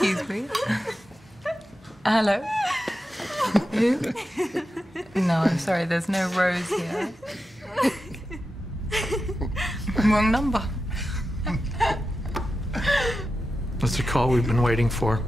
Excuse me. Uh, hello? Who? No, I'm sorry, there's no Rose here. Wrong number. That's the call we've been waiting for.